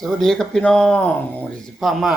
สวัสดีครับพี่น้องวันที่สิบห้ามา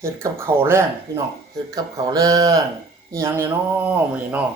เฮ็ดกับข้าวแรงพี่น้องเฮ็ดกับข้าวแรงนี่ยังนี่เนาะมื้อนี้เนาะ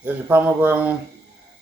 เดี๋ยวสิพามาเบิ่ง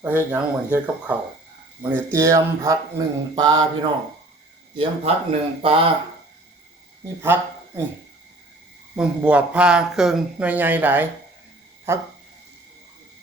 ว่าเฮ็ดยังเหมือนเฮ็ดกับข้าวมื้อนี้เตรียมผักหนึ่งปลาพี่น้องเตรียมผักหนึ่งปลามีผักนี่มึงบวบพาเครื่องหน่วยใหญ่หลายผัก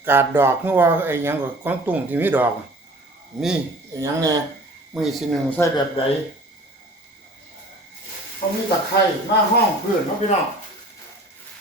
กาดดอกคือว่าไอ้ยังก็ของตุ้งที่มีดอก มีไอ้ยังแน่มื้อนี้สิหนึ่งใส่แบบใด เอามีตะไคร่มาห้องพื้นเนาะพี่น้อง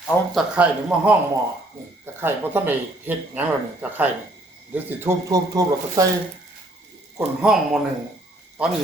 เอาตะไคร่นี่มาห้องหมอนี่ตะไคร่เพราะท่านได้เฮ็ดหยังแล้วนี่ยตะไคร่นี่เดี๋ยวสิทุบทุบทุบแล้วก็ใส่ก้นห้องหมอหนึ่งตอนนี้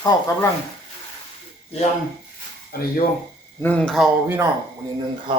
เข้ากำลังเตรียมอันนี้อยู่หนึ่งเข่าพี่น้องวันนี้หนึ่งเข่า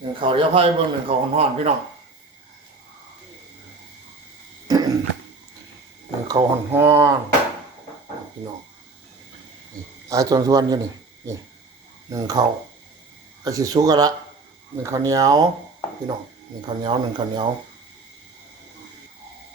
หนึ่งเข่าเดี๋ยวพายเบิ่งหนึ่งเข่าห่อนๆพี่น้องหนึ่งเข่าห่อนๆพี่น้อง อาส่วนส่วนอยู่นี่นี่หนึ่งเขากระสิสุกันละหนึ่งข้าวเหนียวพี่น้องหนึ่งข้าวเหนียวหนึ่งข้าวเหนียว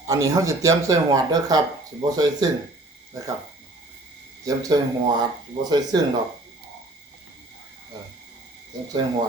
อันนี้เขาจะเตรียมใส่หัวดเด้วยครับสิบ่ใส่ซึ่งนะครับ เตรียมใส่หัวสิบ่ใส่ซึ่งดอกเออเตรียมใส่หัว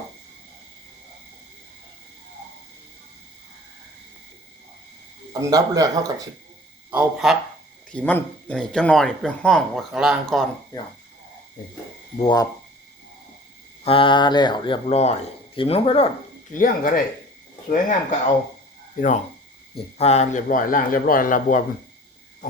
อันดับแรกเขาก็สิเอาพักที่มันนี่จังหน่อยไปห้องว้ข้างล่างก่อนพี่น้อง บวบพาแล้วเรียบร้อยถิ่มลงไปรดเลี้ยงก็ได้ สวยงามก็เอา พี่น้องนี่พาเรียบร้อยล่างเรียบร้อยระบวบ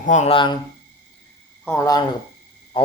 ห้องล่าง ห้องล่างแล้วก็เอา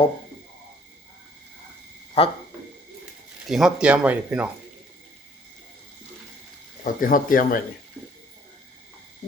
พักที่เขาเตรียมไว้พี่น้องพักที่เขาเตรียมไว้นี่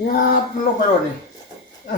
งาบลงไปรดนี่อะ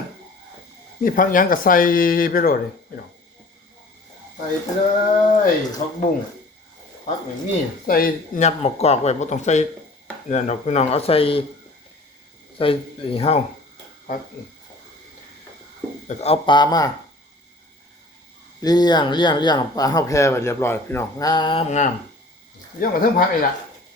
นี่พักยังก็ใส่ไปรดนี่พี่น้อง ใส่ไปเลยผักบุ้งผักอย่างนี้ใส่ยัดหมกกอกไว้บ่ต้องใส่เนี่ยดอกพี่น้องเอาใส่ใส่อีเฮาผักแล้วก็เอาปลามาเลี้ยงเลี้ยงเลี้ยงปลาเฮาแพร่ไว้เรียบร้อยพี่น้องงามงามเลี้ยงกับทั้งผักนี่ล่ะ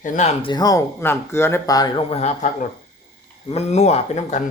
เห็นน้ำที่เฮาน้ำเกลือในปลานี่ลงไปหาผักหมดมันนัวไปน้ำกัน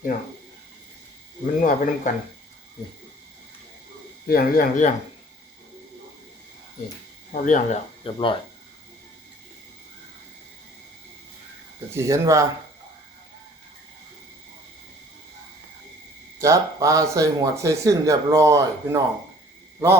พี่น้องมันนัวไปน้ำกัน เลี้ยงเลี้ยงเลี้ยงนี่เขาเลี้ยงแล้วเรียบร้อยก็ที่เห็นว่า จับปลาใส่หัวใส่ซึ่งเรียบร้อยพี่น้องล่อ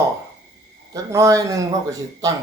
จักน้อยหนึ่งเขาก็สิตั้ง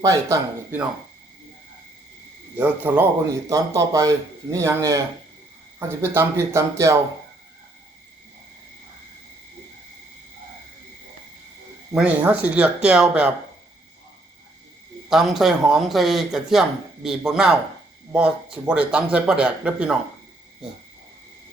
ไฟตั้งพี่น้องเดี๋ยวทะเลาะกันอีกตอนต่อไปมีอย่างแน่เขาจะไปตำพริกตำแจว มื่อนี้เขาสิเรียกแก้วแบบตำใส่หอมใส่กระเทียม บีบบนนาบ่สิบ่ได้ตำใส่ปลาแดกเด้อพี่น้องนี่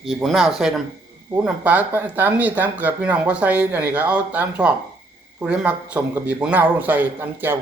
บีบบนนาใส่น้ำปูน้ำปลาตามนี่ตามเกิดพี่น้องบ่ใส่อันนี้ก็เอาตามชอบผู้ที่มักสมกับบีบบนนาลงใส่ตำแจ่ว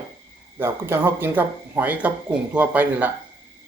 แบบก็จังเฮากินกับหอยกับกุ้งทั่วไปนี่ละ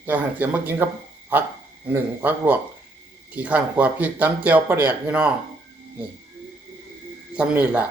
แต่หันเสียมากินกับผักหนึ่งผักลวก ที่ข้างขวาพริกตำแจ่วปลาแดกพี่น้องนี่ซำนี่ล่ะ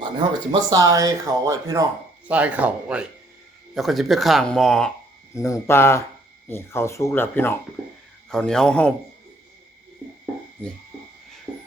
บานนี้เขาก็สิมาใส่เข่าไว้พี่น้องใส่เข่าไว้แล้วก็สิไปข้างหมอหนึ่งปลานี่เขาสุกแล้วพี่น้องเขาเหนียวเฮานี่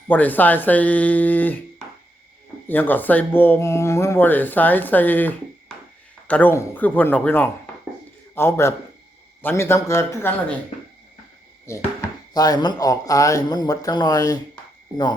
บ่ได้ใส่ใส่ยังก็ใส่บมเพิ่งบ่ได้ใส่ใส่กระดงคือเพิ่นดอกพี่น้อง เอาแบบตามมีตามเกิดคือกันแล้วนี่นี่ใส่มันออกอายมันหมดจังหน่อยน้อง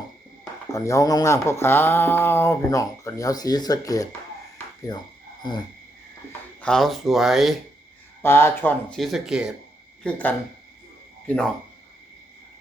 ข้าวเหนียวงามๆขาวๆพี่น้องข้าวเหนียวสีสะเกดพี่น้องอืมขาวสวยปลาช่อนสีสะเกดคือกันพี่น้อง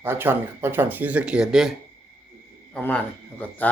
ปลาช่อนปลาช่อนสีสะเกดเด้เอามานี่แล้วก็ต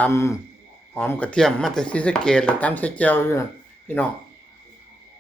ำหอมกระเทียมมาแต่สีสะเกดแล้วตำใส่แจ่วอยู่นั่นพี่น้อง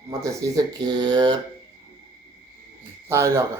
มาแต่สีสะเกดใส่แล้วก็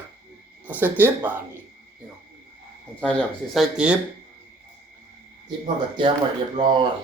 เอาใส่ติ๊บบานนี่พี่น้องใส่แล้วสิใส่ติ๊บ ทิพย์มันก็เตรียมไว้เรียบร้อย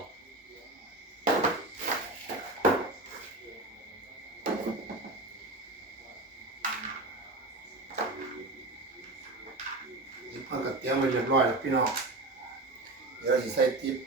ทิพย์มันก็เตรียมไว้เรียบร้อยแล้วพี่น้องเดี๋ยวสิใส่ทิพย์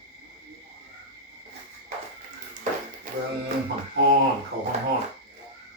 เบิ่งหอมฮ้อนเขาฮ้อนฮ้อน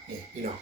นี่พี่น้อง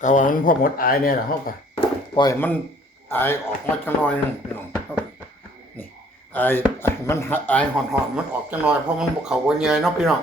กะว่ามันพอหมดอายเนี่ยแหละเฮาก็ปล่อยมันอายออกมาจังน้อยนึง ไอ้ไอมันไอหอนหอนมันออกจังหน่อยเพราะมันบ่เขาบ่เยยเนาะพี่น้อง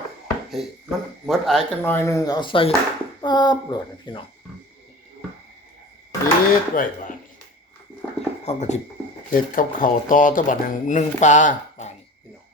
เฮ้ยมันเมิดไอายจังหน่อยหนึงเอาใส่ปั๊บโหลดนะพี่น้องปิดไว้ว่านพอก็สิเฮ็ดกับเข้าต่อตะบัดนึงหนึ่งปลาปลานพี่น้อง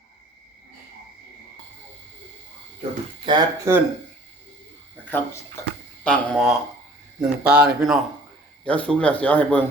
จุดแก๊สขึ้นนะครับ ตั้งหม้อหนึ่งปลาเนี่ยพี่น้องเดี๋ยวสุกแล้วเสียวให้เบิ่ง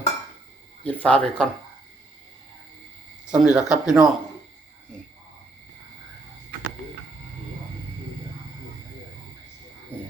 ปิดฝาไปก่อนำเร็จแล้วครับพี่น้อง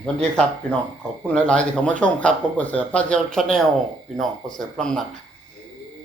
วันดีครับพี่น้องขอบคุณหลาย ๆ ที่เข้ามาชมครับ ผมประเสริฐพระเจ้าชาแนลพี่น้องประเสริฐพร่ำหนัก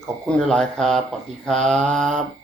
ขอบคุณหลาย ๆ ครับสวัสดีครับ